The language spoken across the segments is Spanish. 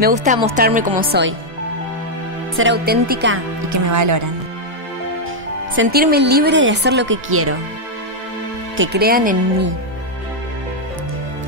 Me gusta mostrarme como soy. Ser auténtica y que me valoran. Sentirme libre de hacer lo que quiero. Que crean en mí.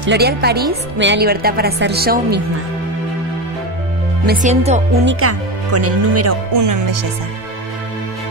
L'Oréal París me da libertad para ser yo misma. Me siento única con el número uno en belleza.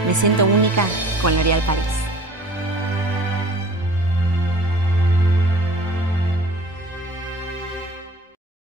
Me siento única con L'Oréal París.